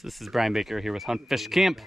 So this is Brian Baker here with Hunt Fish Camp.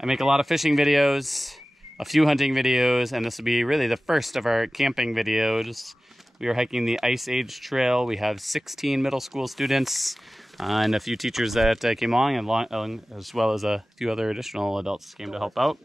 I make a lot of fishing videos, a few hunting videos, and this will be really the first of our camping videos. We are hiking the Ice Age Trail. We have 16 middle school students uh, and a few teachers that uh, came along, and as well as a few other additional adults came to help out.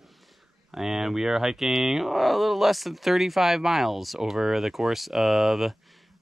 And we are hiking oh, a little less than 35 miles over the course of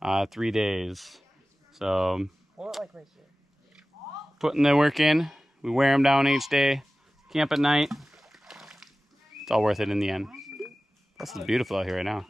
uh, three days. So, putting the work in. We wear them down each day. Camp at night. It's all worth it in the end. Plus, it's beautiful out here right now.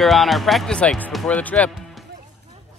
We are on our practice hikes before the trip.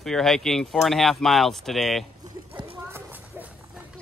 We are hiking four and a half miles today.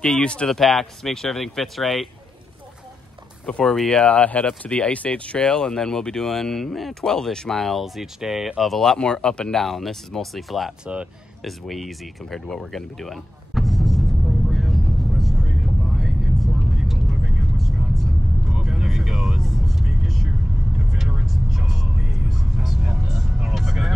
Get used to the packs, make sure everything fits right before we uh, head up to the Ice Age Trail, and then we'll be doing 12-ish eh, miles each day of a lot more up and down. This is mostly flat, so this is way easy compared to what we're going to be doing.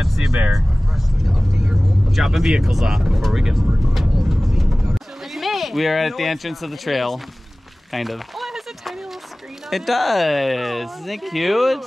See a bear. Dropping vehicles off before we get. We are at the entrance of the trail, kind of. Oh, it has a tiny little screen on it. It does. Isn't it cute?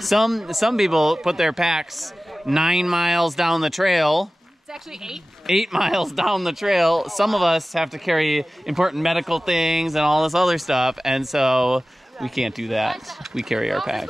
Some some people put their packs nine miles down the trail. It's actually eight. Eight miles down the trail. Some of us have to carry important medical things and all this other stuff, and so we can't do that. We carry our pack.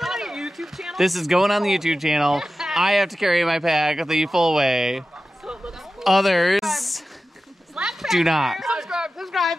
This is going on the YouTube channel. I have to carry my pack the full way. Others do not. Subscribe, subscribe.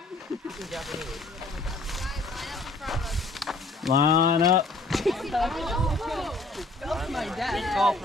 Line up. my dad.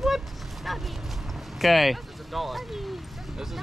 What? Okay.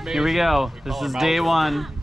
Here we go. This is day one.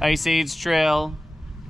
Ice Age Trail.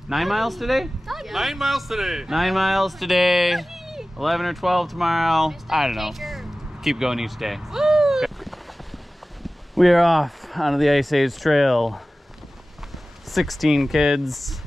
Nine miles today? Nine miles today. Nine miles today. 11 or 12 tomorrow. I don't know. Keep going each day. Okay. We are off onto the Ice Age Trail. 16 kids.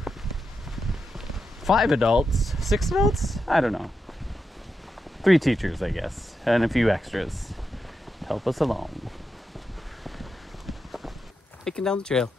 Five adults. Six adults? I don't know. Three teachers, I guess. And a few extras. Help us along. Hiking down the trail.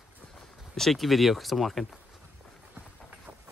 A shaky video because I'm walking.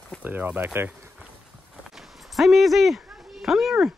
Hopefully they're all back there. Hi, Maisie. Come here.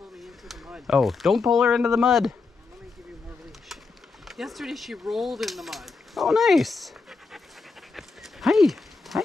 Oh, don't pull her into the mud. Yesterday she rolled in the mud. Oh, nice. Hi. Hi.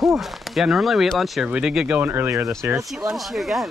Whew. Yeah, normally we eat lunch here. We did get going earlier this year. Let's eat lunch here again.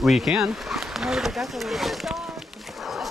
We can. I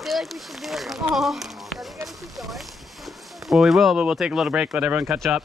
feel like we should do it. Oh. Well, we will, but we'll take a little break, let everyone catch up.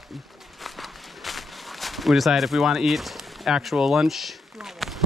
We decide if we want to eat actual lunch.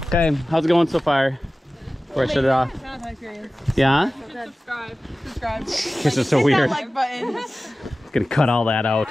Okay, how's it going so far? Before I shut it off. Yeah? Subscribe. Subscribe. This is so weird. Like button. Gonna cut all that out.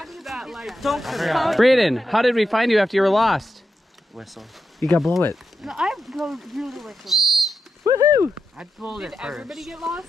Don't Braden, how did we find you after you were lost? Whistle. You gotta blow it. No, I go really whistle. Woohoo! I pulled Did it first. everybody get lost?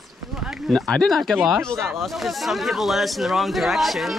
No, I did not get lost. People got lost because some people led us in the wrong direction.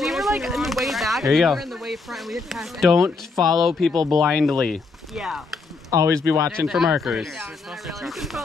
We were like in the way back. Here you go. We were in the way front. And we had passed. Don't follow people blindly. Yeah. Always be watching for markers.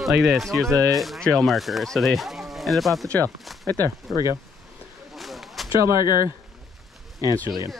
Like this. Here's a trail marker. So they ended up off the trail. Right there. There we go. Trail marker. And it's Julian.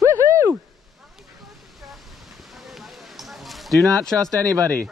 Woohoo! Do not trust anybody.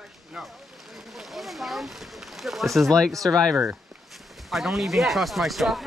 This is like Survivor. I don't even trust myself.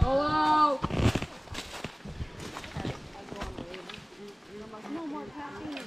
Hello.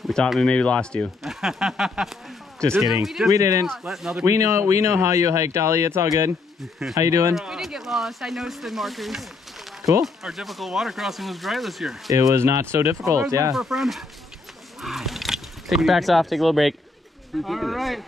We thought we maybe lost you. Just kidding. We didn't. We know we know how you hiked, Ollie. It's all good. How you doing? We didn't get lost. I noticed the markers. Cool. Our difficult water crossing was dry this year. It was not so difficult. There's one Yeah. for a friend. Take your packs off. Take a little break. All right.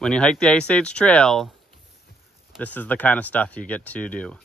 when you hike the Ice Age Trail, this is the kind of stuff you get to do.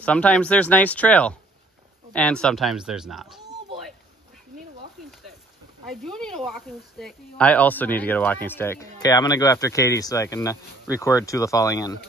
Sometimes there's nice trail, and sometimes there's not. Oh boy. You need a walking stick. I do need a walking stick. I also need to get a walking stick. Okay, I'm gonna go after Katie so I can uh, record Tula falling in.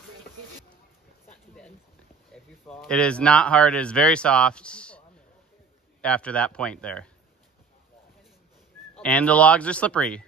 It is not hard, it is very soft after that point there. And the logs are slippery.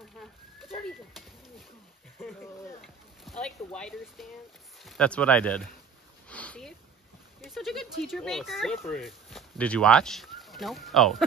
Uh-huh. I like the wider stance. That's what I did. See? You're such a good teacher, Oh, slippery. Did you watch? No. Oh.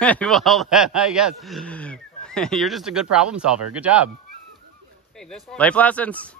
well, then I guess. You're just a good problem solver. Good job. Hey, this one. Life lessons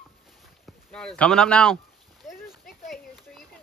Not as coming up now. There's a stick right here, so you can.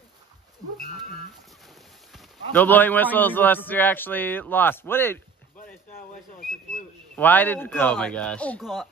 No blowing whistles unless you're actually lost. What did? But it's not a whistle, it's a flute. Why did? Oh, oh my gosh. Oh god.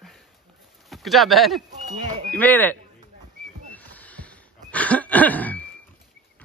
Good job, Ben. Yeah. You made it.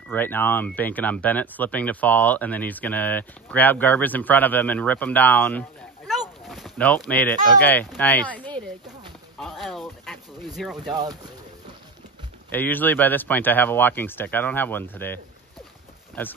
right now, I'm banking on Bennett slipping to fall, and then he's gonna grab Garbers in front of him and rip him down. Nope. Nope, made it. Oh, okay, nice. I made it. God. Oh, absolutely zero dog. Yeah, usually by this point, I have a walking stick. I don't have one today. That's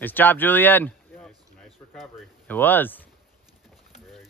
nice job, Julian. Nice recovery. It was. Very.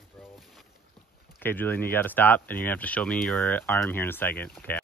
Okay, Julian, you got to stop, and you're gonna have to show me your arm here in a second. Okay.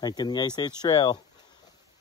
Hiking the Ice Age Trail.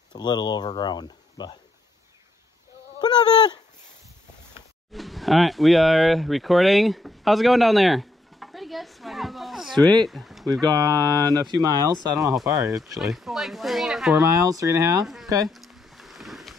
It's a little overgrown, but but not bad. All right, we are recording. How's it going down there? Pretty good. Sweet. We've gone a few miles. I don't know how far actually. Like three and a half. Four miles, three and a half. Okay.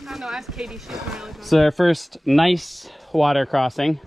I ask Katie. She's So our first nice water crossing.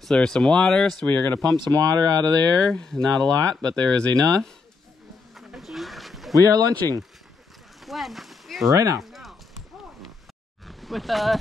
So there's some water, so we are gonna pump some water out of there. Not a lot, but there is enough. We are lunching When? right now. With uh,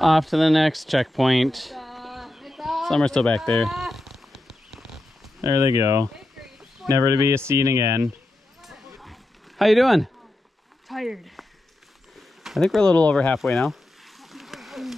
Off to the next checkpoint. Some are still back there. There they go. Never to be seen again. How you doing? tired. I think we're a little over halfway now.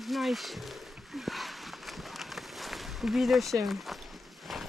Nice. We'll be there soon.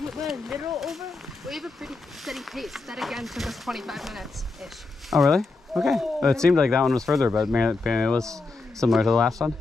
We're A little over. We have a pretty steady pace. That again took us 25 minutes ish. Oh, really? Okay. Well, it seemed like that one was further, but man, apparently it was similar to the last one.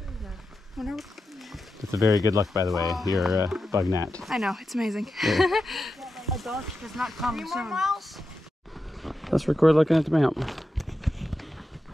It's a very good look, by the way, your uh, bug net. I know, it's amazing. A dog does not come soon. miles. Let's record looking at the map.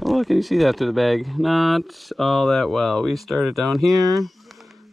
Oh, can you see that through the bag? Not all that well. We started down here.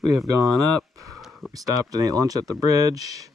We have gone up. We stopped and ate lunch at the bridge.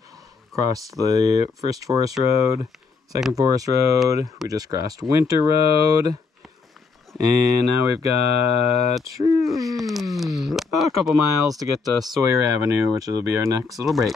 Crossed the first forest road, second forest road. We just crossed Winter Road. And now we've got hmm, a couple miles to get to Sawyer Avenue, which will be our next little break.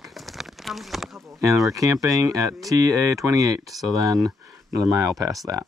And we're camping at TA 28, so then another mile past that.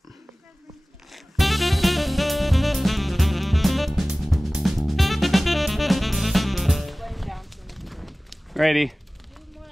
Righty,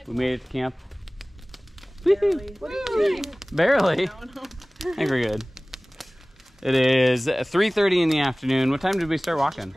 we made it to camp. Barely. Barely. I think we're good. It is 3.30 in the afternoon. What time did we start walking?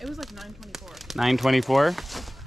It was like 9:24. 9.24.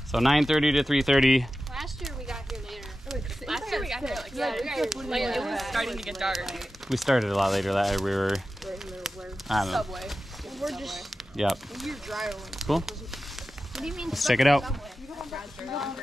So 9.30 to 3.30. Last year we got here later. Last we like, yeah, like it was starting to get dark. We started a lot later. That we were, I don't know. Subway. We're just. Yep. You're driving. Cool. What do you mean? Let's check it out.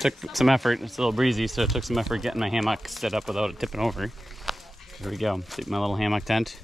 Took some effort. It's a little breezy, so it took some effort getting my hammock set up without it tipping over. Here we go. See my little hammock tent.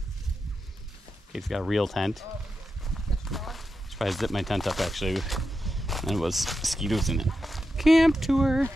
Kate's got a real tent. Should probably zip my tent up actually. And it was mosquitoes in it. Camp tour.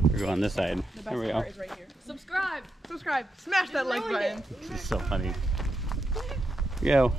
We're going this side. There we go. Is right here. Subscribe. Subscribe. Smash that like button. This is so funny. Here we go.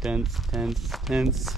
Tents, tents, tents.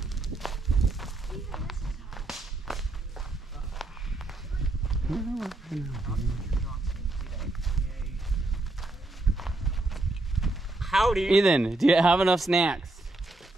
Howdy. Ethan, do you have enough snacks?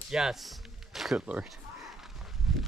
Yes. Good lord.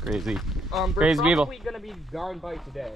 Crazy. Um, we're Crazy people. probably gonna be gone by today.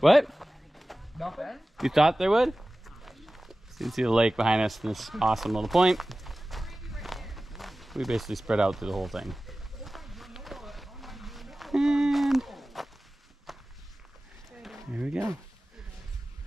What? Nothing. You thought there would? You can see the lake behind us in this awesome little point. We basically spread out through the whole thing. And there we go.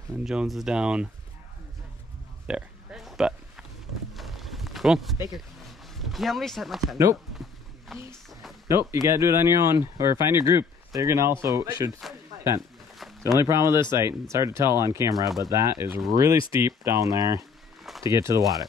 And Jones is down there. But cool. Baker, you help me set my time? Nope. Nope, you gotta do it on your own or find your group. They're gonna also should tent. The only problem with this site, it's hard to tell on camera, but that is really steep down there to get to the water.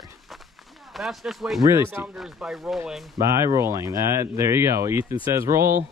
Fastest way to Really go steep. down there is by rolling. By rolling. That there you go. Ethan says roll.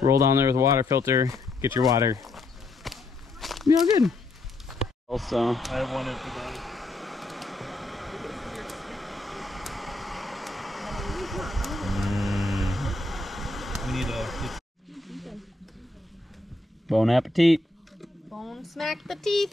Roll down there with a water filter. Get your water. Be all good. Also, I have one empty bag. We need a. bon appetit. Bone smack the teeth.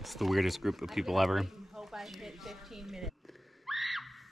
It's the weirdest group of people ever.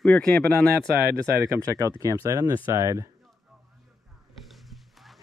We were camping on that side, decided to come check out the campsite on this side.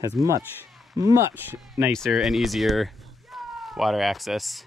Has much, much nicer and easier water access.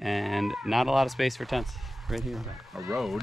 And not a lot of space for tents right here. A road.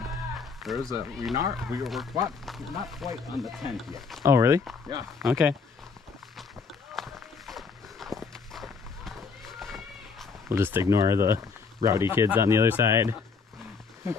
There's a we not we were quite not quite on the tent yet. Oh, really? Yeah. Okay. We'll just ignore the rowdy kids on the other side.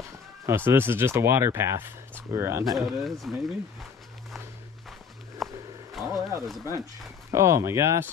Oh, so this is just a water path. That's what we're on That now. maybe. Oh yeah, there's a bench. Oh my gosh.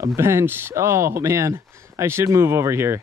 A bench. Oh man. I should move over here.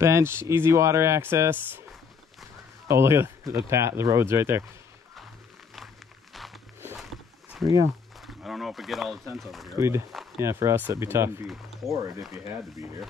Bench, easy water access. Oh, look at the path, the road's right there. Here we go. I don't know if we get all the tents over here. We'd, yeah, for us that'd be tough. be horrid if you had to be here.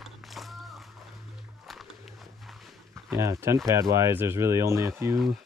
Yeah, tent pad wise, there's really only a few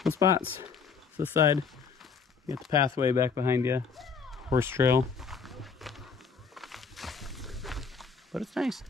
spots. spots. This side, you got the pathway back behind you, horse trail. But it's nice.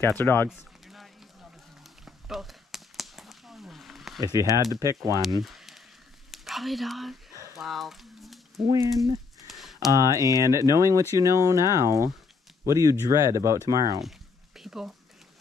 Cats or dogs? Both. If you had to pick one, Probably dog. Wow. win. Uh, and knowing what you know now, what do you dread about tomorrow? People.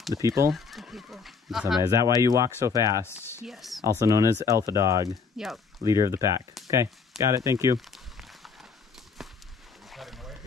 The people? The people. Somebody- Is that why you walk so fast? Yes. Also known as Alpha Dog. Yep. leader of the pack. Okay, got it. Thank you.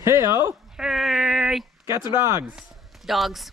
Hey, oh, Hey. cats or dogs? Dogs.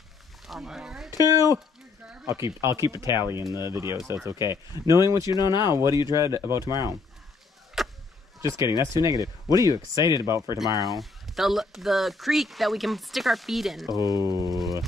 Two. I'll keep I'll keep a tally in the video, so it's okay. Knowing what you know now, what do you dread about tomorrow? Just kidding. That's too negative. What are you excited about for tomorrow? The the creek that we can stick our feet in. Oh,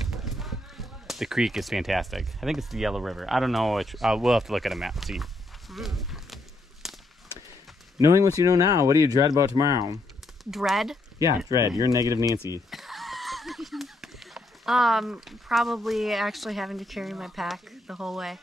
the creek is fantastic. I think it's the Yellow River. I don't know which. Uh, we'll have to look at a map and see. Knowing what you know now, what do you dread about tomorrow? Dread. Yeah, dread. You're negative Nancy. Um, probably actually having to carry my pack the whole way.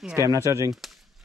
Yeah. Okay, I'm not judging.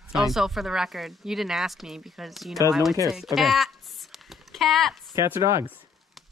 fine. Also, for the record, you didn't ask me because you know Because I no one would cares. say Okay. cats, cats, Cats or dogs?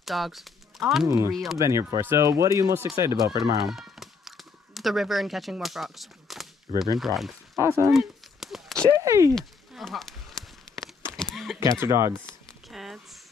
dogs. Ooh, Unreal. I've been here before. So, what are you most excited about for tomorrow? The river and catching more frogs. River and frogs. Awesome. Jay. Uh-huh. Cats or dogs? Cats.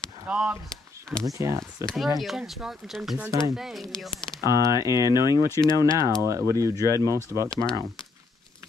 Those are cats. That's Thank okay. you. Judgmental fine. Thank you. Uh, and knowing what you know now, what do you dread most about tomorrow?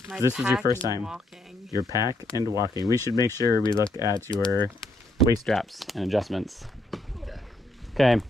My This is your first time. Walking. Your pack and walking. We should make sure we look at your waist straps and adjustments. Okay.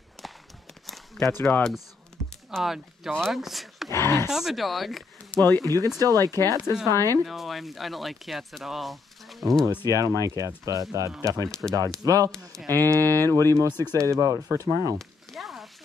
Cats or dogs? Uh, dogs? Yes. I have a dog. Well, you can still like cats. It's fine. No, I'm. I don't like cats at all. Oh, see, I don't mind cats, but uh, definitely prefer dogs as well. And what are you most excited about for tomorrow? Yeah.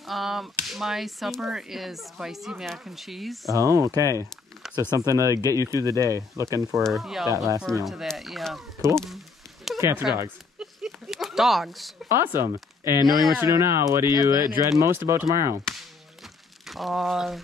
Um, my supper is spicy mac and cheese. Oh, okay. So something to get you through the day. Looking for yeah, that I'll look last forward meal. to that. Yeah. Cool. Cats or dogs? Dogs. Awesome. And knowing what you know now, what do you uh, dread most about tomorrow? Uh,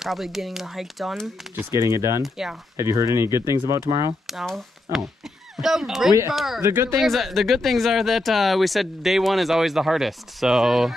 probably getting the hike done. Just getting it done. Yeah. Have you heard any good things about tomorrow? No. Oh, The we, river. the good things. The good things are that uh, we said day one is always the hardest. So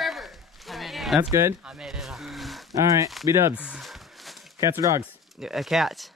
that's good. I made it. All right, B Dubs. Cats or dogs? A cat.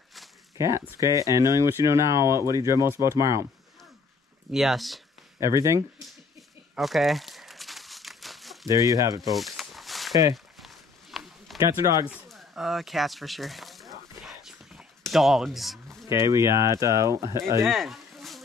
Cats. Okay. And knowing what you know now, what do you dread most about tomorrow? Yes. Everything. Okay. There you have it, folks. Okay. Cats or dogs? Uh, cats for sure. Dogs. Okay, we got uh, Hey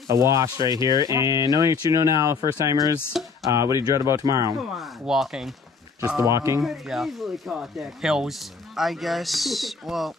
a- wash right here. And knowing what you know now, first timers, uh, what do you dread about tomorrow? Walking. Just the walking? Yeah. Hills. I guess. Well,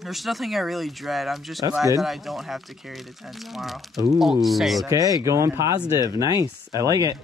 there's nothing I really dread. I'm just That's glad good. that I don't have to carry the tent tomorrow. Ooh, same. okay, going positive. Nice. I like it.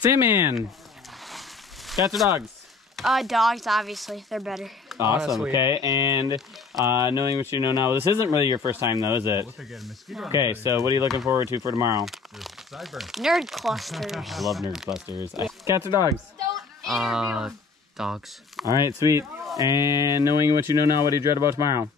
Sandman. Cats or dogs? Uh, dogs, obviously. They're better. Awesome. Honestly. Okay, and uh, knowing what you know now, this isn't really your first time though, is it? Okay, so what are you looking forward to for tomorrow? Nerd clusters. I love Nerd Busters. Cats or dogs? Uh, dogs. All right, sweet. And knowing what you know now, what do you dread about tomorrow?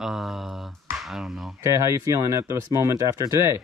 Uh, I don't know. Okay, how you feeling at this moment after today?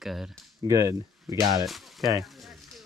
Good. Good. We got it. Okay.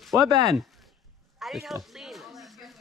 What, Ben? I need help clean.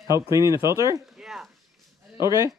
Help cleaning the filter? Yeah. Okay.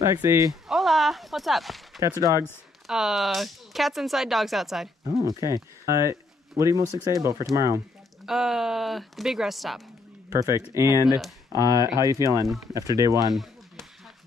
Lexi, Hola. What's up? cats or dogs? Uh, cats inside, dogs outside. Oh, okay. Uh, what are you most excited about for tomorrow? Uh, the big rest stop. Perfect. And the- uh, how you feeling after day one?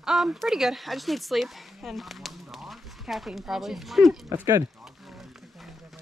Um, pretty good. I just need sleep and caffeine probably. That's good.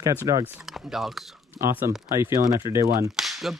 Cats or dogs? Dogs. Awesome. How are you feeling after day one? Good.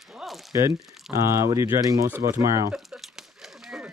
Good. Uh, what are you dreading most about tomorrow?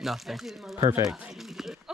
Nothing. Perfect.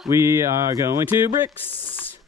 We are going to Bricks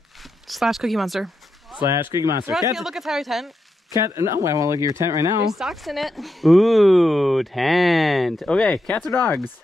Slash Cookie Monster. slash Cookie Monster. Want to Cats, take a look at Harry tent? cat. No, I want to look at your tent right now. There's socks in it. Ooh, tent. Okay, cats or dogs?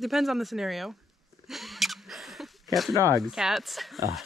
Depends on the scenario. Cats or dogs? Cats. Oh,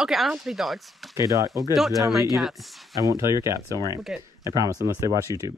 Okay, I don't have to be dogs. Okay, dog. Oh, good. Don't Did tell I my read you- cats. I won't tell your cats. Don't worry. Okay. I promise, unless they watch YouTube.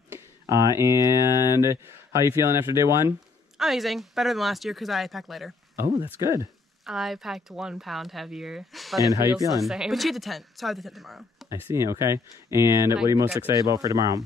Uh, and how you feeling after day one? Amazing. Better than last year because I packed lighter. Oh, that's good. I packed one pound heavier. But And it how you feeling? same. But you had the tent, so I have the tent tomorrow. I see. Okay. And what are you most excited about for tomorrow?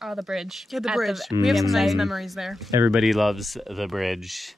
Oh, the bridge. Yeah, the At bridge. Mm. we have some nice memories there. Everybody loves the bridge.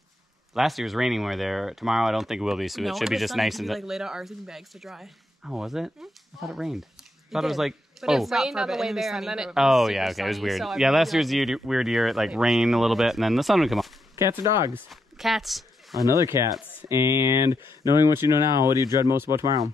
Last year was raining. We're there. Tomorrow, I don't think it will be. So no, it should be the just sun nice we and. like laid out our sleeping bags to dry. oh, was it? I thought it rained. I thought it was like. But oh. it rained for on the way and it was there, and then it. a Oh yeah, super okay, it was weird. so yeah, last everyone year's year, weird year. It like rained a little bit, and then the sun would come up. Cats or dogs? Cats. Another cats. And knowing what you know now, what do you dread most about tomorrow?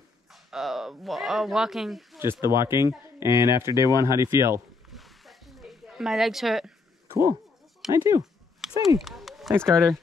Uh, uh, walking. Just the walking. And after day one, how do you feel? My legs hurt. Cool. I do. Exciting. Thanks, Carter.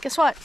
Guess what?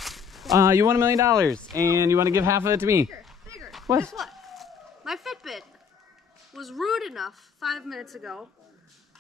Uh, you won a million dollars, and you want to give half of it to me. Bigger. What? Guess what? My Fitbit was rude enough five minutes ago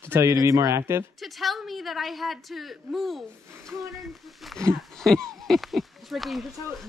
To tell you to be more active? to tell me that I had to move 250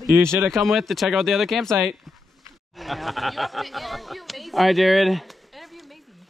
You should have come with to check out the other campsite. All right, Jared.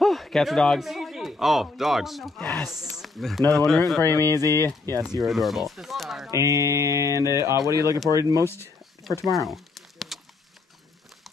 Oh, cats or dogs? Oh, dogs. Yes. Another one rooting for you, Maisie. Yes, you're adorable. And uh, what are you looking forward to most for tomorrow?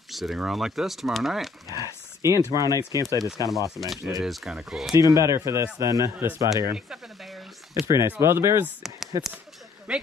Sitting around like this tomorrow night. Yes. And tomorrow night's campsite is kind of awesome, actually. It is kind of cool. It's even better for this than this spot here. Except for the bears. It's pretty nice. Well, the bears, it's.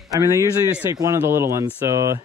I mean, they usually just take one of the little ones, so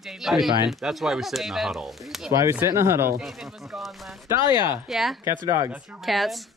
David. be fine. That's why we sit in a huddle. That's why we sit in a huddle. David was gone last. Dahlia! Yeah. Cats or dogs? Cats.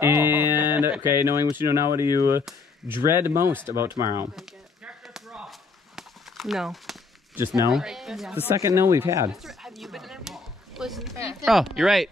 And, okay, knowing what you know now, what do you dread most about tomorrow? No. Just no? It's the second no we've had. Oh, you're right.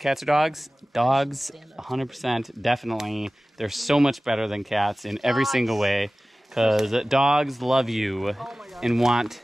Cats or dogs? Dogs, 100%, definitely. They're so much better than cats in every single way because dogs love you and want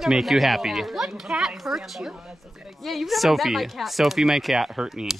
to make you happy. What cat hurt you? Yeah, you've Sophie, Sophie, my cat, hurt me.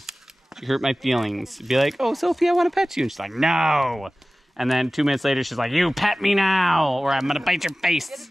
She hurt my feelings. Be like, oh, Sophie, I want to pet you. And she's like, no. And then two minutes later, she's like, you pet me now, or I'm going to bite your face.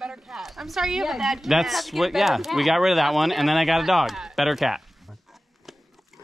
I'm sorry you have a bad cat. That's what, yeah, we got rid of that one, and then I got a dog. Better cat.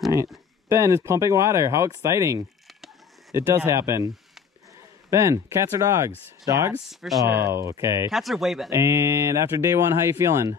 All right. Ben is pumping water. How exciting. It does happen. Ben, cats or dogs? Dogs? for sure. Oh, okay. Cats are way better. And after day one, how you feeling?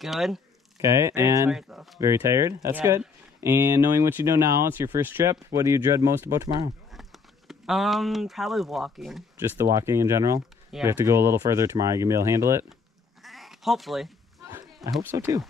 Good. Okay, Very and tired, very tired. That's Yeah. good. And knowing what you know now, it's your first trip. What do you dread most about tomorrow? Um, probably walking. Just the walking in general. Yeah. We have to go a little further tomorrow. You gonna be able to handle it? Hopefully. I hope so too.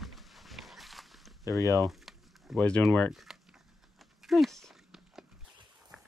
There we go. The boys doing work. Nice.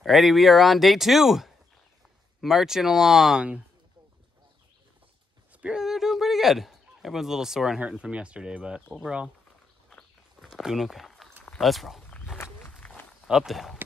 Alrighty, we are on day two. Marching along. Spirit, they're doing pretty good. Everyone's a little sore and hurting from yesterday, but overall, doing okay. Let's roll. Up the hill.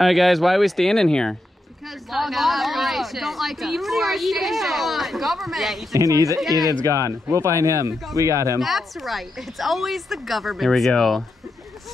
All right, guys, why are we standing here? Because don't like Deforestation. Government. And Ethan, Ethan's gone. We'll find him. We got him. That's right. It's always the government. Here we go.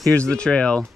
Here's the trail.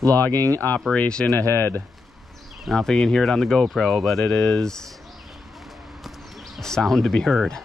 Logging operation ahead. Not if you can hear it on the GoPro, but it is a sound to be heard.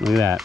Look at that.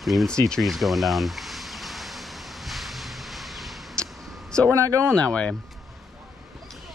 You can even see trees going down. So we're not going that way.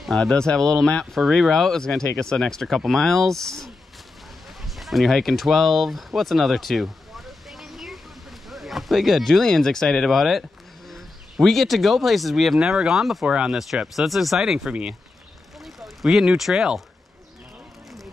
Uh, it does have a little map for reroute. It's going to take us an extra couple miles. When you're hiking 12, what's another two? Pretty good. Julian's excited about it. We get to go places we have never gone before on this trip, so that's exciting for me. We get a new trail.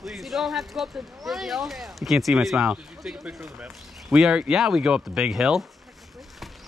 You don't have to go up the big hill. You can't see my smile. Take a picture of the map. We are, yeah, we go up the big hill.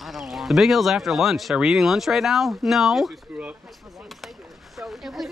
I don't want. The big hill's after lunch. Are we eating lunch right now? No. Screw up.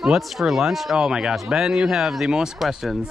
What's for lunch? Oh my gosh, Ben, you have the most questions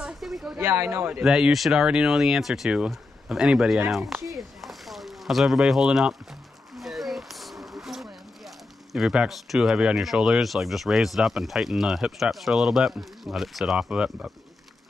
Yeah, I know it. is. that you should already know the answer to of anybody I know. How's everybody holding up? If your pack's too heavy on your shoulders, like just raise it up and tighten the hip straps for a little bit. Let it sit off of it. But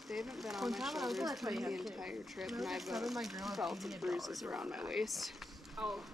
They haven't been on my shoulders the entire trip, and I've felt the bruises around my waist.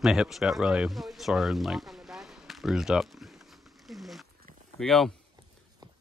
my hips got really sore and like On the back. bruised up. Here we go.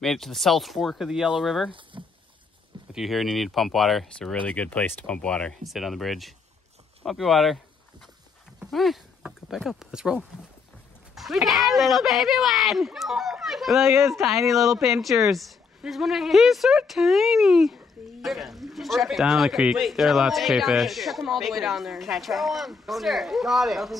Made it to the South Fork of the Yellow River. If you're here and you need to pump water, it's a really good place to pump water. Sit on the bridge, pump your water. All right, go back up. Let's roll. We got a little baby one. Oh Look at his tiny little pinchers. There's one right here. He's so tiny. Down the creek, there are lots of crayfish. Check them all the way down there. You got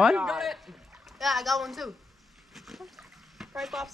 one? Yeah, I got one too.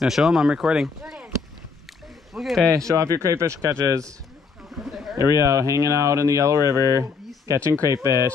Now show them I'm recording. Okay, show off your crayfish catches. Here we go, hanging out in the Yellow River, catching crayfish,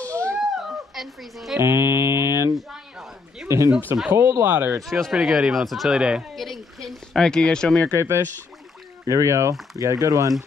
And in some cold water. It feels pretty good even though it's a chilly day. All right, can you guys show me your crayfish? Here we go. We got a good one.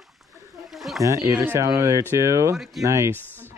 Yeah, Ethan's got one over there too. Nice.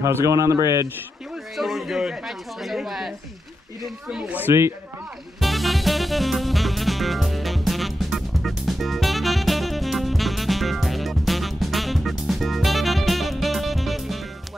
How's it going on the bridge? My toes are wet. Sweet.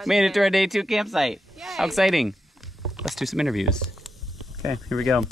Made it to our day two campsite. How exciting. Let's do some interviews. Okay, here we go.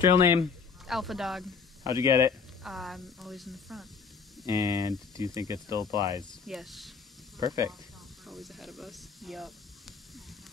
Trail name. Alpha dog. How'd you get it? I'm always in the front. And do you think it still applies? Yes. Perfect. Always ahead of us. Yep.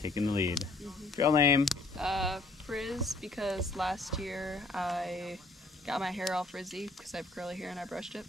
Taking the lead. Trail name. Uh, frizz because last year I got my hair all frizzy because I have curly hair and I brushed it.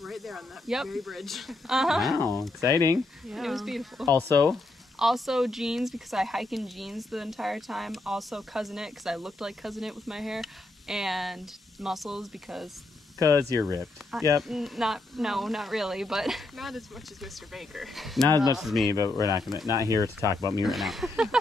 Right there on that Yep. very bridge. Uh huh. Wow, exciting. Yeah. It was beautiful. Also, Also jeans because I hike in jeans the entire time. Also cousin it because I looked like cousin it with my hair, and muscles because because you're ripped. Yep. n- not no not really but Not as much as Mr. Baker. Not as much as me, but we're not gonna not here to talk about me right now.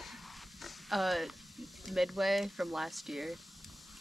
Uh, Midway from last year.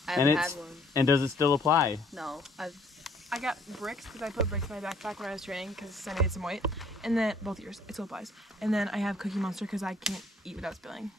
I And haven't it's- had one. And does it still apply? No, I've. I got bricks because I put bricks in my backpack when I was training because I needed some weight. And then both ears, it still applies. And then I have Cookie Monster because I can't eat without spilling.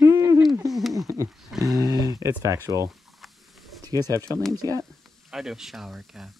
It's factual. Do you guys have trail names yet? I do. Shower cap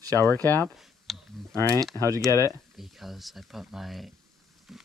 Shower cap. Mm-hmm. All right. How'd you get it? because I put my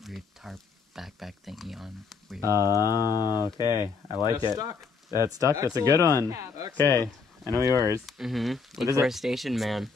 weird tarp backpack thingy on weird. Oh, okay. I like That's it. stuck. That's stuck. That's a good one. Okay. I know yours. mm-hmm. what is it? Deforestation man.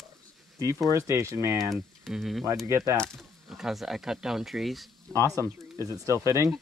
Deforestation man. Mm-hmm. Why'd you get that? Because I cut down trees. Awesome. Is it still fitting?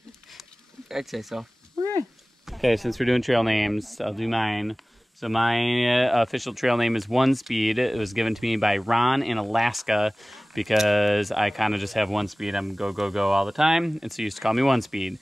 I'd say so. Okay. Okay, since we're doing trail names, I'll do mine. So my uh, official trail name is One Speed. It was given to me by Ron in Alaska because I kind of just have one speed. I'm go go go all the time, and so he used to call me One Speed.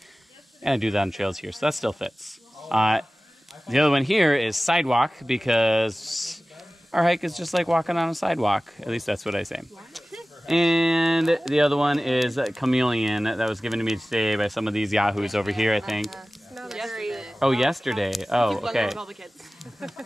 And I do that on trails here, so that still fits. Uh, The other one here is sidewalk because our hike is just like walking on a sidewalk. At least that's what I say. And the other one is chameleon that was given to me today by some of these yahoos over here, I think. Oh, yesterday. Oh, okay.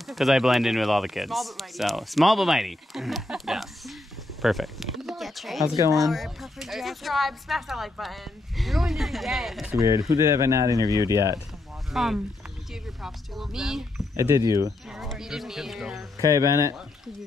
Because I blend in with all the kids. So small but mighty. yes. Perfect. How's it going? Subscribe, smash that like button. Ruined it again. It's weird. Who did I have I not interviewed yet? Um, Do you have your props to me? I did you. You did me. Okay, Bennett.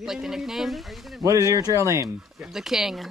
Like the nickname? What is your trail name? The King.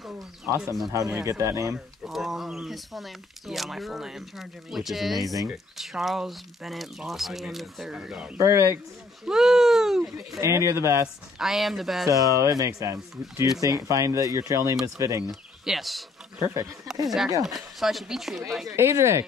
Awesome. And how did you get that name? Um, His full name. yeah, my full name. Which is amazing. Charles Bennett Bossian the third. Perfect. Woo! And you're the best. I am the best. So it makes sense. Do you think find that your trail name is fitting? yes. Perfect. Okay, Exactly. So I should be treated like Adric.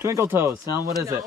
Twinkle Toes. Now what is it?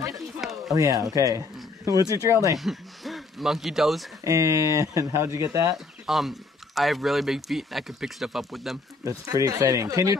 Monkey Toes. Oh yeah. Okay. What's your trail name? Monkey toes. And how'd you get that? Um, I have really big feet. And I can pick stuff up with them. That's pretty exciting. Can you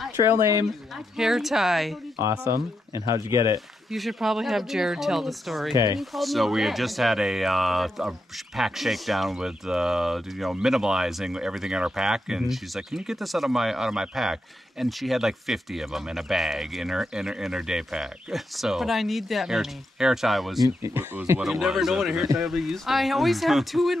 trail name? Hair tie. Awesome. And how'd you get it? You should probably have Jared tell the story. Okay. So we had just had a, uh, a pack shakedown with uh, you know minimalizing everything in our pack, and Mhm. she's like, "Can you get this out of my out of my pack?" And she had like 50 of them in a bag in her in her, in her day pack. So, But I need that hair, many. hair tie was was what it was. You never know when a hair tie will be useful. I always have two in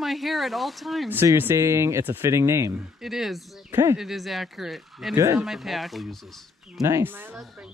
my hair at all times. So you're saying it's a fitting name? It is. Okay. It is accurate. And Good. it's on my pack. Multiple uses. Nice.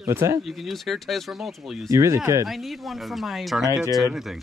What's that? You can use hair ties for multiple uses. You really Yeah, could. I need one for my. tourniquets, Jared. anything.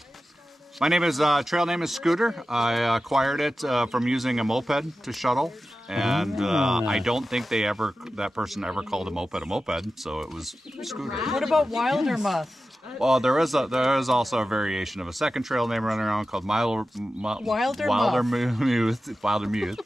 My name is uh, trail name is Scooter. I acquired it uh, from using a moped to shuttle, and uh, Ah. I don't think they ever that person ever called a moped a moped, so it was Scooter. What about wilder muff? Well, there is a there is also a variation of a second trail name running around called Milo, M- Wilder Wilder Muth, Wilder Muth,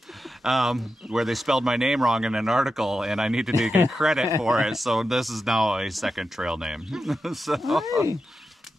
um, where they spelled my name wrong in an article, and I needed to get credit for it. So this is now a second trail name. so Hey,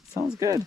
sounds good.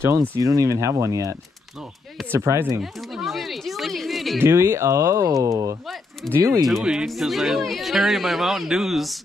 Jones, you don't even have one yet. No. It's surprising. Sleeping Beauty. Dewey? Oh. Dewey. Dewey, because I carry my Mountain Dews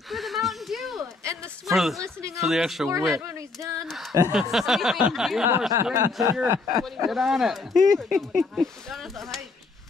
For the Mountain And the for sweat the, glistening for off the his extra forehead wet. when he's done. Get on it.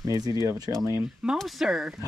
Maisie, do you have a trail name? Mouser.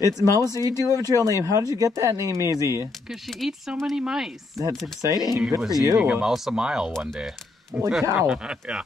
It's Mouse. You do have a trail name. How did you get that name, Maisie? Because she eats so many mice. That's exciting. he Good was for eating a mouse a mile one day. Holy cow. yeah.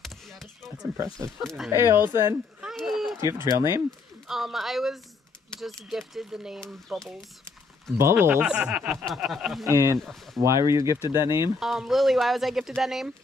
That's impressive. Hey, Olsen. Hi. Do you have a trail name? Um, I was just gifted the name Bubbles. Bubbles. and why were you gifted that name? Um, Lily, why was I gifted that name?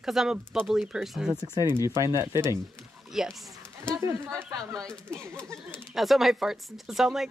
Because I'm a bubbly Oh, person. that's exciting. Do you find that fitting? Yes. That's what my farts sound like.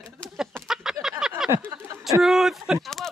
Truth.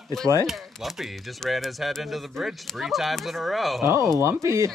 It's what? Lumpy just ran his head into the bridge three times in a row. Oh, lumpy.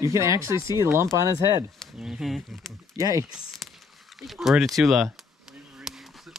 You can actually see the lump on his head. Yikes. We're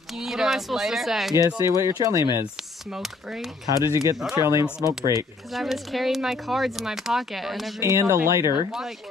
at Tula. What am I supposed to say? Yeah, say what your trail name is. Smoke break. How did you get the trail name Smoke Break? Because I was carrying my cards in my pocket and oh, everybody And a lighter. Like,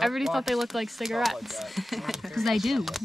everybody thought they looked like cigarettes. Because they do.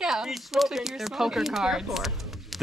Yeah. They're poker cards.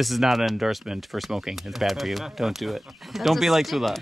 This is not an endorsement for smoking. It's bad for you. Don't do it. Don't be like Tula.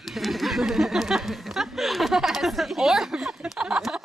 or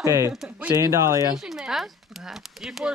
Okay, Jay and Dahlia. Huh?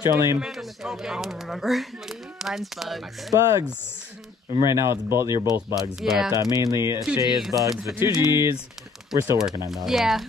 Trail name. I don't remember. Mine's Bugs. Bugs. And right now it's both. You're both bugs, Yeah. but uh, mainly Two Shay is Gs. bugs. The two G's. We're still working on that. Yeah.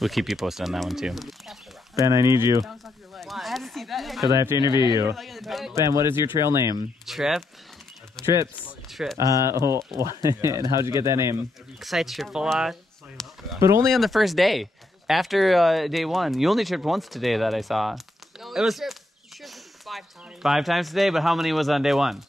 We'll keep you posted on that one too. Ben, I need you because I have to interview you. Ben, what is your trail name? Trip. Trips. Trips. Uh, oh, and how'd you get that name? Because I trip a lot. But only on the first day. After uh, day one, you only tripped once today that I saw. No, It was five times. five times today, but how many was on day one?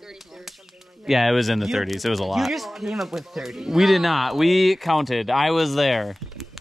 32 or something like Yeah, it was in the 30s. It was a lot. You just came up with 30. We did not. We counted. I was there.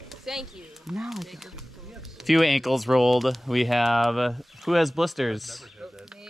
Thank you. No. Few ankles rolled. We have uh, who has blisters?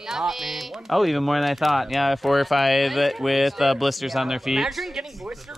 Not me. Oh, even more than I thought. Yeah, four or five with uh, blisters on their feet. Imagine getting blister.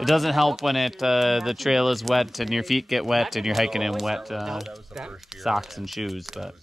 It doesn't help when it uh, the trail is wet and your feet get wet and you're hiking in wet uh, socks and shoes. But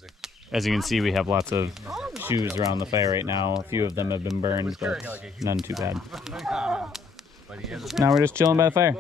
as you can see, we have lots of shoes around the fire right now. A few of them have been burned, but none too bad. Now we're just chilling by the fire.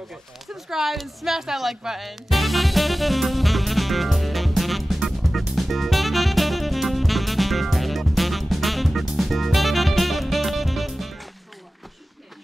Subscribe and smash that like button.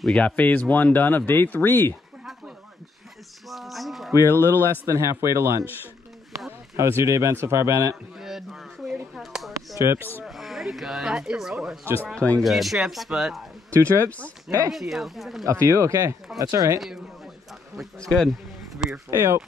We got phase one done of day three. We are a little less than halfway to lunch. How was your day been so far, Bennett? Good. Trips? That is four. Just playing good. Two trips, but Two trips? no, a few. a few? Okay, that's all right. It's good. Three or four. Hey, yo.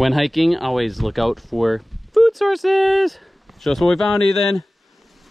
When hiking, always look out for food sources. Show us what we found, Ethan.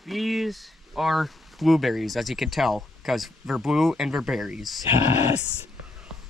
These are blueberries, as you can tell, because they're blue and they're berries. Yes.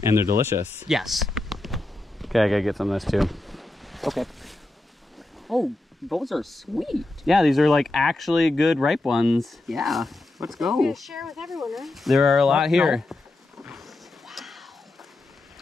And they're delicious. Yes. Okay, I gotta get some of this too. Okay. Oh, those are sweet. Yeah, these are like actually good ripe ones. Yeah. Let's go. Share with everyone, right? There are a lot oh, no. here.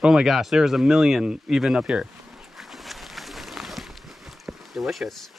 Oh my gosh, there's a million even up here. Delicious.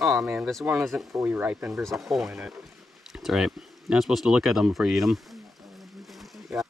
Oh man, this one isn't fully ripened. There's a hole in it. That's all right. You're not supposed to look at them before you eat them. Yeah.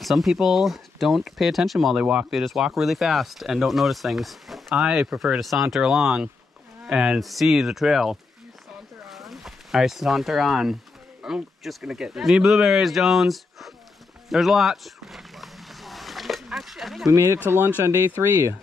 Some people don't pay attention while they walk. They just walk really fast and don't notice things. I prefer to saunter along and see the trail. Saunter I saunter on. I'm just gonna get this. Need blueberries, Jones. There's lots. We made it to lunch on day three.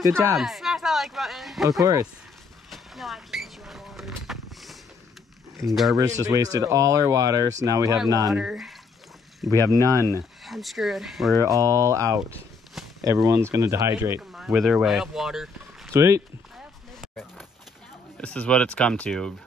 Good job. Smash that like button. Of course. And Garber's just wasted all our water, so now we have none. Water. We have none. I'm screwed. We're all out. Everyone's gonna dehydrate, wither I away. have water. Sweet. This is what it's come to.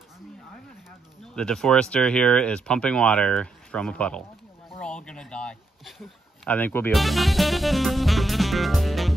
The deforester here is pumping water from a puddle. We're all gonna die. I think we'll be okay.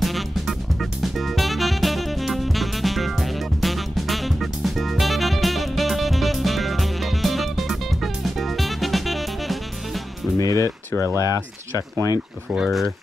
Made it to our last checkpoint before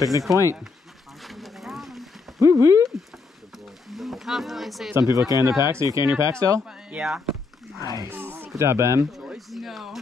Picnic Point. Woo woo! Some people carrying their packs. Are you carrying your pack still? Yeah. Nice. Good job, Ben. No.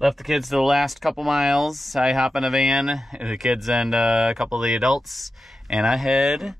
Left the kids to the last couple miles. I hop in a van, the kids and uh, a couple of the adults, and I head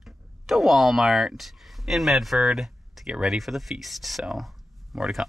to Walmart in Medford to get ready for the feast. So, more to come.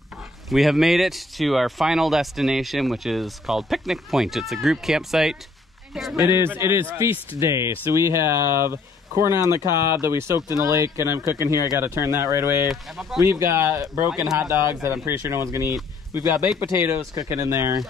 We have made it to our final destination, which is called Picnic Point. It's a group campsite. It is it is feast day, so we have corn on the cob that we soaked in the lake, and I'm cooking here. I got to turn that right away. We've got broken hot dogs that I'm pretty sure no one's gonna eat. We've got baked potatoes cooking in there.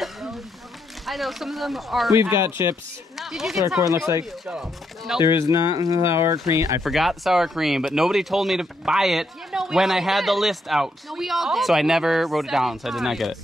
I know some of them are. We've got chips. That's what our corn looks like. There is not sour cream. I forgot sour cream, but nobody told me to buy it when I had the list out. No, we all did. So I never wrote it down, so I did not get it.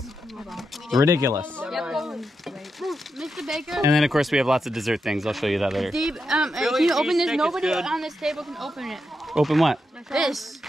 Ridiculous. Mr. Baker. And then, of course, we have lots of dessert things. I'll show you that later. Steve, um, uh, can you open this? Nobody on this table can open it. Open what? This.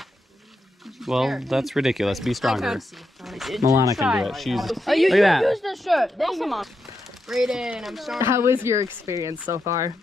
Well, that's ridiculous. Be stronger. Milana can do it. She's. Oh, you Look at that. use the shirt. Thank you. Brayden, I'm sorry. How was your experience so far?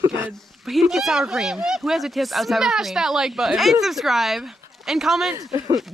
Good. But he didn't get sour cream. Who has a tip outside of Smash cream? that like button. And subscribe. And comment.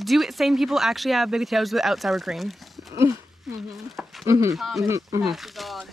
Do same people actually have big potatoes without sour cream? Mm hmm.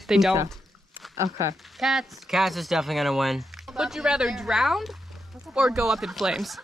They don't. Okay. Cats. Cats is definitely gonna win. Would you rather drown or go up in flames?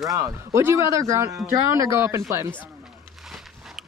Drown. Would you rather drown, drown or go up in flames?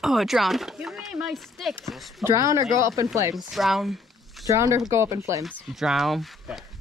Oh, drown. Give me my stick. Drown or go up in flames? Drown. Drown or go up in flames? Drown.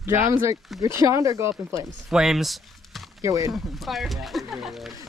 Drown or, drown or go up in flames? Flames. You're weird. Fire.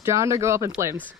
Drown or go up in flames?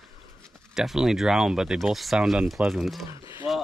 Definitely drown, but they both sound unpleasant.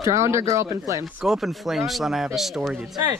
Drowned or go up in flames? Go up in flames, so then I have a story to tell.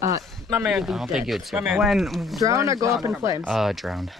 Uh, My man. I don't think you would survive. When drown or go up in flames? Uh, drowned.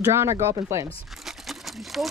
Drown or go up in flames?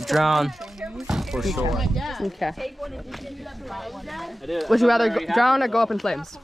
Drown. for sure. Okay. Would you rather go, drown or go up in flames?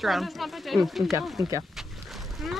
Drown. Mm, okay, okay.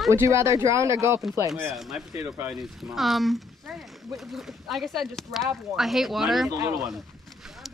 Would you rather drown or go up in flames? yeah, my potato probably needs to come out. Um, Like I said, just grab one. I hate Mine water, is the little one.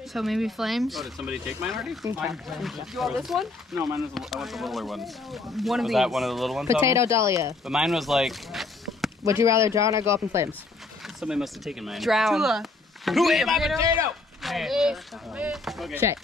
so maybe flames. Oh, did somebody take mine already? You want this one? No, mine was. I want the littler ones. One of Was these. that one of the little ones? Potato dahlia. But mine was like Would you rather drown or go up in flames? somebody must have taken mine. Drown. Who ate my potato? Shay.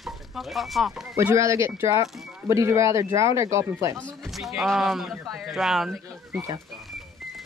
Would you rather get drowned? Would you rather drown or go up in flames? Um, drown. Okay.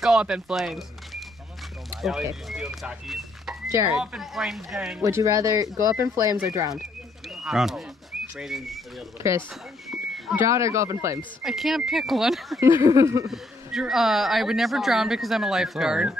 Go up in flames. Okay. Jared, would you rather go up in flames or drown? Drown. Chris, drown or go up in flames? I can't pick one. Dr- uh, I would never drown because I'm a lifeguard.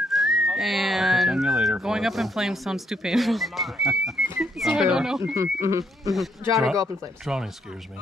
And Pretend you later for going up in huh? flames sounds too painful. so I don't know. Mhm, mhm. Drown or go up in flames? Drowning scares me.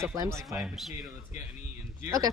So flames? Flames. Okay.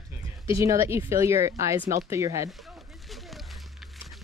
Did you know that you feel your eyes melt through your head?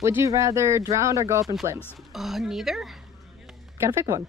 Would you rather drown or go up in flames? Uh, neither. Gotta pick one.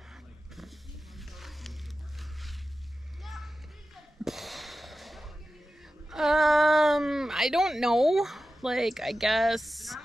Um, I don't know. Like, I guess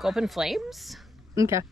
go up in flames. Okay.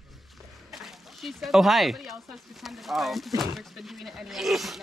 Oh, hi.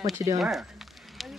What you doing?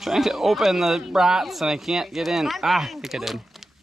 Trying to open the brats and I can't get in. Ah, I think I did.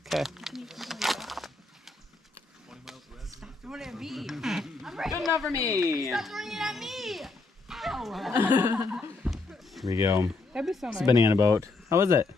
Okay. Good enough for me. Stop throwing it at me. Here we go. That'd be so It's nice. a banana boat. How was it?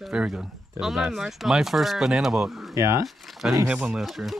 Good. Very good. They're the best. My first banana boat. Yeah? I didn't have one last year.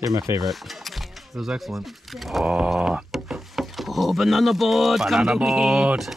They're my favorite. It was excellent. Oh. Oh, banana boat. Banana to boat.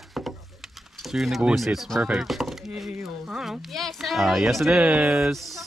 So your nickname Oh, is see, it's perfect. Yes, Uh, yes, it is.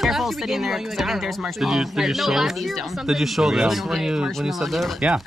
Careful sitting there because I think there's marshmallows. Did you, did you show, did you show this go. when you when you said that? Yeah.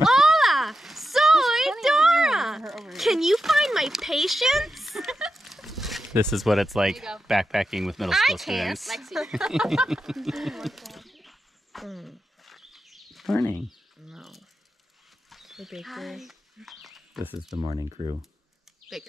Hola! Soy Dora! Can you find my patience? This is what it's like backpacking with middle I school can. students. Morning. No. The baker. This is the morning crew. Baker.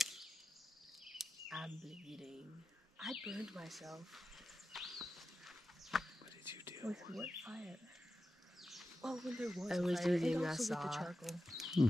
I'm bleeding. I burned myself. What did you do? With what fire? Well, when there was I a was fire, using and a also with saw. the charcoal. Hmm.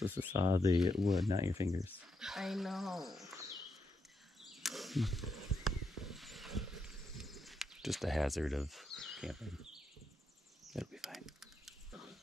This is saw the wood, not your fingers. I know. Just a hazard of camping. It'll be fine.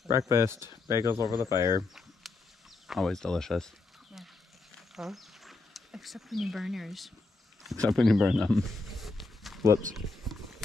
Breakfast, bagels over the fire. Always delicious. Yeah. Huh? Except when you burn yours. Except when you burn them. Whoops.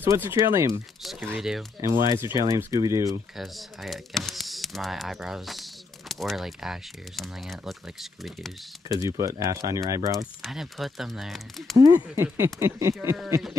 So what's your trail name? Scooby Doo. And why is your trail name Scooby Doo? Because I guess my eyebrows were like ashy or something and it looked like Scooby Doo's. Because you put ash on your eyebrows? I didn't put them there.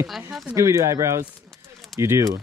I have Scooby Doo eyebrows. You do.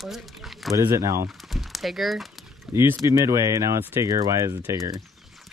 What? What is it now? Tigger. It used to be Midway, now it's Tigger. Why is it Tigger?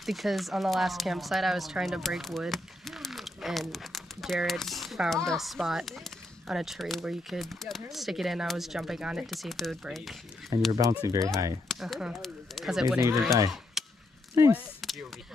Because on the last campsite, I was trying to break wood, and Jared found a spot on a tree where you could stick it in. I was jumping on it to see if it would break. And you were bouncing very high. Uh-huh. Because it wouldn't you didn't break. die. Nice.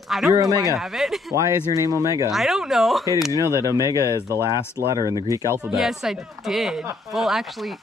I don't You're know Omega. I have it. Why is your name Omega? I don't know. Hey, did you know that Omega is the last letter in the Greek alphabet? Yes, I did. Well, actually,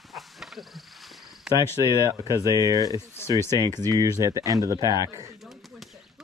It's actually that because they're, so you're saying because you're usually at the end of the pack.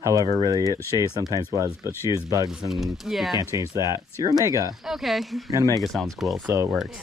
However, really Shay sometimes was, but she used bugs and you can't change that. So you're Omega. okay. And Omega sounds cool, so it works.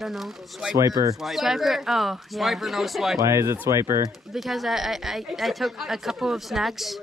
Don't know. Swiper. Swiper. Oh, yeah. Swiper, no swiper. Why is it Swiper? Because I, I, I, I took a couple of snacks.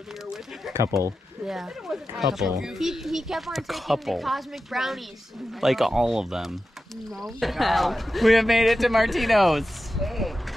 Couple. Yeah. Couple. He, he kept on taking couple. the cosmic brownies. Like all of them. No. We have made it to Martino's.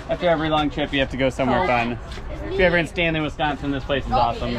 After every long trip, you have to go somewhere fun. If you're ever in Stanley, Wisconsin, this place is awesome.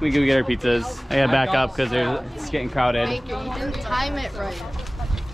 We go get our pizzas. I gotta back up because it's getting crowded. You didn't time it right.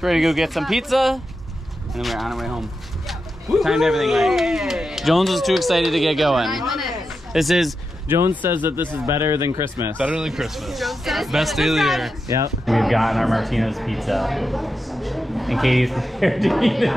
We're gonna go get some pizza, and then we're on our way home. Timed everything right. Jones is too excited to get going. This is Jones says that this is better than Christmas. Better than Christmas. Best day of the year. Yep. We've gotten our Martino's pizza. And Katie's prepared to eat it.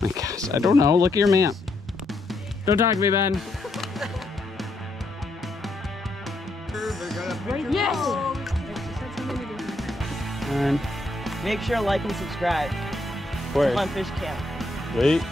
My gosh, I don't know. Look at your map. Don't talk to me, Ben. Yes. And Make sure to like and subscribe. Where? Hunt Fish Camp. wait.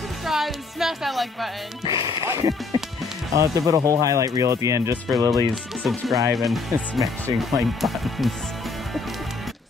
Subscribe and smash that like button. I'll have to put a whole highlight reel at the end just for Lily's subscribe and smashing like buttons.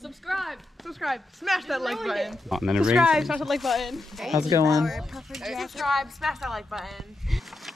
Subscribe. Subscribe. Smash that like button. Oh, and then Subscribe. Smash that like button. How's it going? Subscribe. Smash that like button.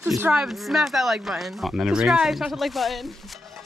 Subscribe smash that like button. Oh, and then Subscribe, smash that like button.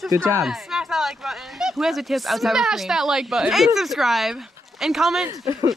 Good job. Smash that like button. Who has a tip outside Smash of screen? that like button. And subscribe. And comment.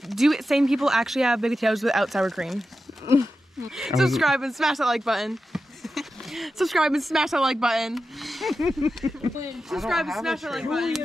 Do same people actually have big potatoes without sour cream? subscribe and smash that like button. subscribe and smash that like button. subscribe and smash that like button.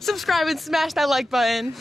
Subscribe and smash that like button.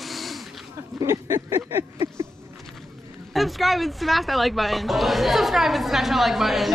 subscribe and smash that like button. Subscribe and smash that like button.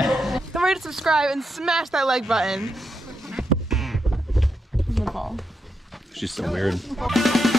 Don't forget to subscribe and smash that like button. She's so weird.